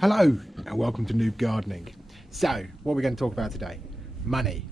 Hello and welcome to Noob Gardening. So, what we're going to talk about today? Money.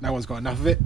No one's got enough of it,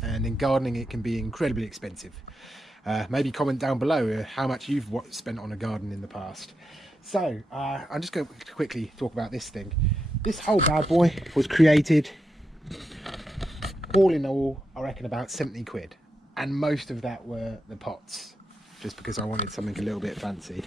and in gardening it can be incredibly expensive. Uh, maybe comment down below uh, how much you've spent on a garden in the past. So, uh, I'm just going to quickly talk about this thing. This whole bad boy was created, all in all, I reckon about 70 quid, and most of that were the pots just because I wanted something a little bit fancy.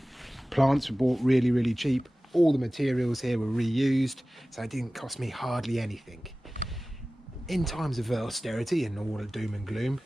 Plants were bought really, really cheap. All the materials here were reused, so it didn't cost me hardly anything. In times of austerity and all the doom and gloom,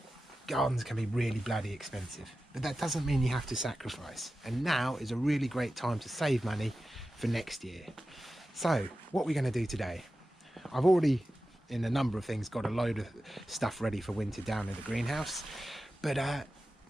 gardens can be really bloody expensive. But that doesn't mean you have to sacrifice. And now is a really great time to save money for next year. So, what we're going to do today, I've already, in a number of things, got a load of stuff ready for winter down in the greenhouse. But uh,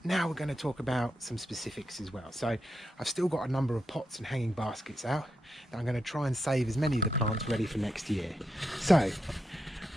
now we're going to talk about some specifics as well. So I've still got a number of pots and hanging baskets out. I'm going to try and save as many of the plants ready for next year. So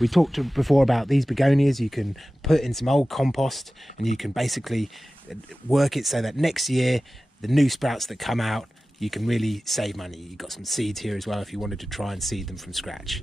we talked before about these begonias. You can put in some old compost and you can basically uh, work it so that next year the new sprouts that come out you can really save money. You've got some seeds here as well if you wanted to try and seed them from scratch.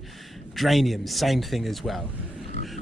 Geraniums, same thing as well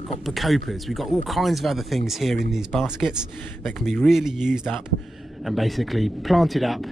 got bacopas, we've got all kinds of other things here in these baskets that can be really used up and basically planted up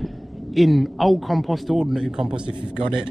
in old compost or new compost if you've got it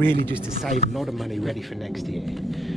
really just to save a lot of money ready for next year.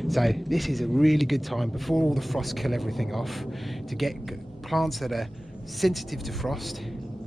So this is a really good time before all the frost kill everything off to get plants that are sensitive to frost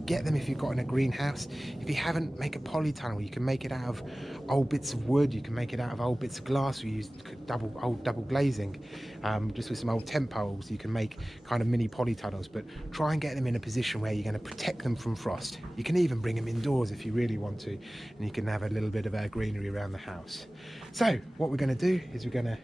get them if you've got in a greenhouse. If you haven't, make a polytunnel. You can make it out of old bits of wood. You can make it out of old bits of glass. We use double old double glazing, um, just with some old tent poles. You can make kind of mini polytunnels, but try and get them in a position where you're going to protect them from frost. You can even bring them indoors if you really want to, and you can have a little bit of uh, greenery around the house. So what we're going to do is we're going to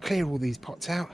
clear all these pots out.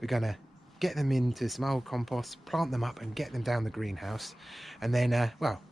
We're going to get them into some old compost, plant them up and get them down the greenhouse. And then, uh, well,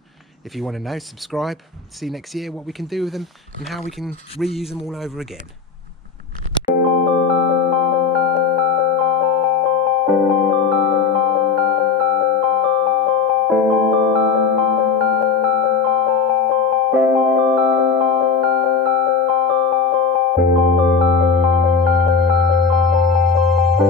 if you want to know, subscribe, see next year what we can do with them and how we can reuse them all over again.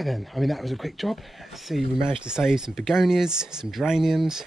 Right then, I mean that was a quick job. See, we managed to save some begonias, some geraniums.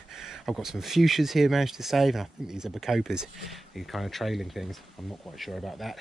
I've got some fuchsias here managed to save. I think these are bacopas, these kind of trailing things. I'm not quite sure about that.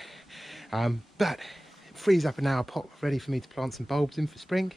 Um, but it frees up an hour pot ready for me to plant some bulbs in for spring.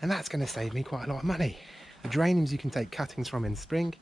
And that's going to save me quite a lot of money. The geraniums you can take cuttings from in spring.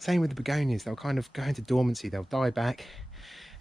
Same with the begonias, they'll kind of go into dormancy, they'll die back.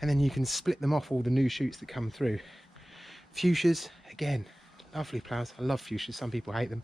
And then you can split them off all the new shoots that come through. Fuchsias, again, lovely flowers. I love fuchsias. Some people hate them.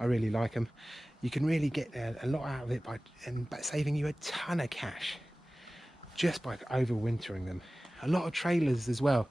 I really like them. You can really get a, a lot out of it by and by saving you a ton of cash just by overwintering them. A lot of trailers as well.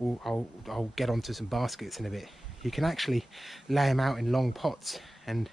I'll, I'll get onto some baskets in a bit. You can actually lay them out in long pots and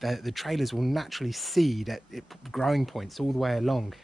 the, the trailers will naturally seed at growing points all the way along.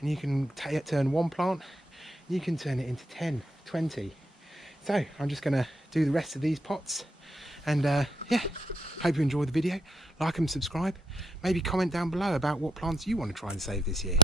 And you can turn one plant, you can turn it into 10, 20. So I'm just going to do the rest of these pots. And uh, yeah hope you enjoy the video. Like and subscribe. Maybe comment down below about what plants you want to try and save this year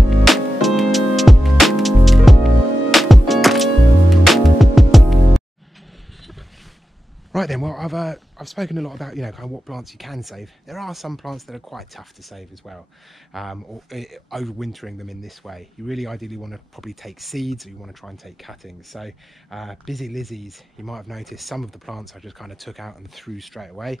Right then, well, I've uh, I've spoken a lot about you know kind of what plants you can save. There are some plants that are quite tough to save as well, um, or uh, overwintering them in this way. You really ideally want to probably take seeds, or you want to try and take cuttings. So, uh, busy lizzies, you might have noticed some of the plants I just kind of took out and threw straight away.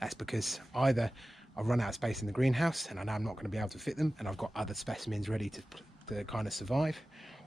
That's because either I've run out of space in the greenhouse and I know I'm not going to be able to fit them, and I've got other specimens ready to to kind of survive,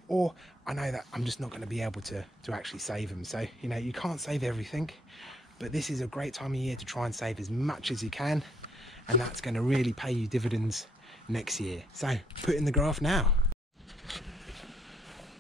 or I know that I'm just not going to be able to to actually save them. So you know you can't save everything, but this is a great time of year to try and save as much as you can, and that's going to really pay you dividends next year. So put in the graph now.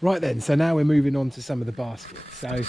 Right then, so now we're moving on to some of the baskets. So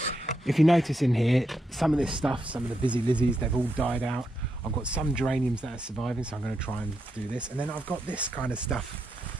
if you notice in here, some of this stuff, some of the busy lizzies, they've all died out. I've got some geraniums that are surviving, so I'm going to try and do this. And then I've got this kind of stuff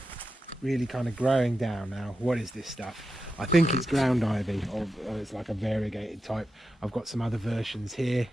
really kind of growing down now. What is this stuff? I think it's ground ivy, or, or it's like a variegated type. I've got some other versions here.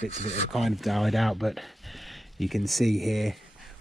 Bits of it have kind of died out, but you can see here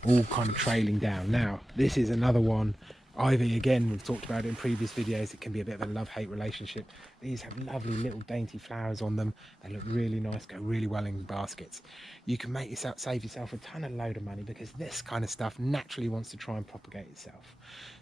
all kind of trailing down. Now, this is another one Ivy, again, we've talked about it in previous videos, it can be a bit of a love-hate relationship. These have lovely little dainty flowers on them. They look really nice, go really well in baskets. You can make yourself save yourself a ton of load of money because this kind of stuff naturally wants to try and propagate itself.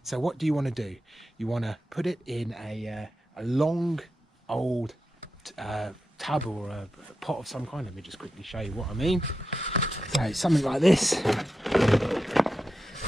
So what do you want to do? You want to put it in a, uh, a long, old uh, tub or a, a pot of some kind. Let me just quickly show you what I mean. So something like this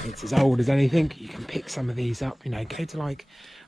it's as old as anything. You can pick some of these up, you know, go to like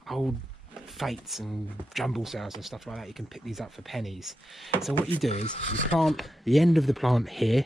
old fetes and jumble sales and stuff like that. You can pick these up for pennies. So what you do is you plant the end of the plant here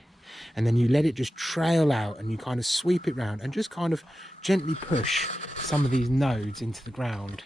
and then you let it just trail out and you kind of sweep it round and just kind of gently push some of these nodes into the ground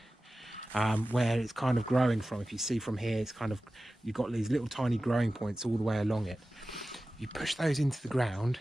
um, where it's kind of growing from. If you see from here, it's kind of, you've got these little tiny growing points all the way along it. You push those into the ground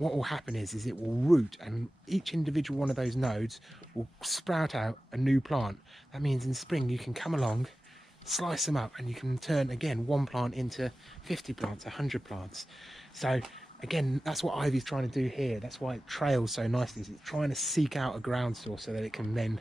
what will happen is, is it will root and each individual one of those nodes will sprout out a new plant. That means in spring you can come along, slice them up and you can turn again one plant into 50 plants, 100 plants. So again, that's what Ivy's trying to do here. That's why it trails so nicely. It's trying to seek out a ground source so that it can then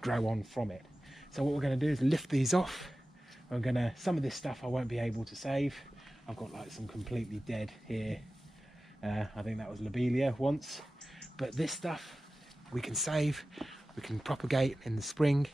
grow on from it. So what we're going to do is lift these off. I'm going to, some of this stuff I won't be able to save. I've got like some completely dead here uh, I think that was lobelia once. But this stuff we can save, we can propagate in the spring,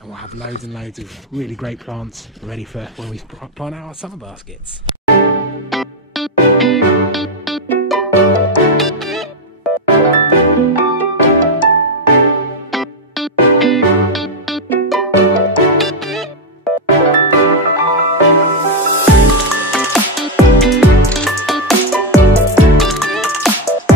and we'll have loads and loads of really great plants ready for when we plant our summer baskets.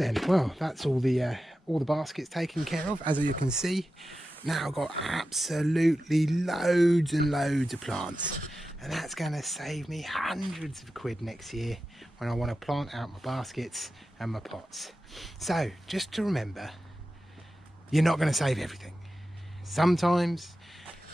Then, well, that's all the uh, all the baskets taken care of. As you can see, now I've got absolutely loads and loads of plants. And that's going to save me hundreds of quid next year when I want to plant out my baskets and my pots. So, just to remember, you're not going to save everything. Sometimes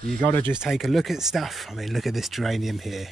you got to just take a look at stuff. I mean, look at this geranium here.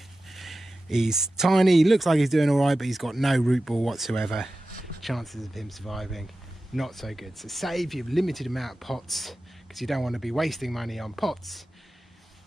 He's tiny, he looks like he's doing all right, but he's got no root ball whatsoever chances of him surviving not so good. So save your limited amount of pots because you don't want to be wasting money on pots.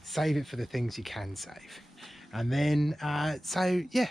Save it for the things you can save. And then uh, so yeah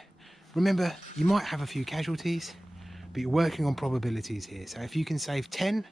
remember you might have a few casualties but you're working on probabilities here. So if you can save 10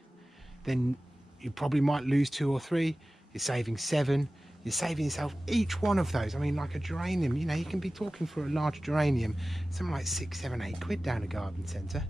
then you probably might lose two or three. You're saving seven you're saving yourself each one of those. I mean, like a geranium, you know, you can be talking for a large geranium, something like six, seven, eight quid down a garden centre.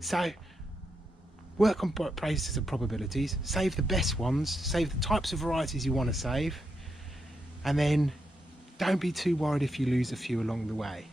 So work on basis of probabilities, save the best ones, save the types of varieties you want to save, and then don't be too worried if you lose a few along the way.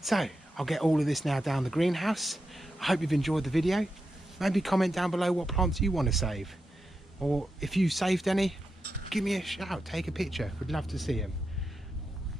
So I'll get all of this now down the greenhouse. I hope you've enjoyed the video. Maybe comment down below what plants you want to save. Or if you've saved any, give me a shout, take a picture. Would love to see them.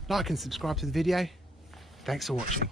Like and subscribe to the video. Thanks for watching.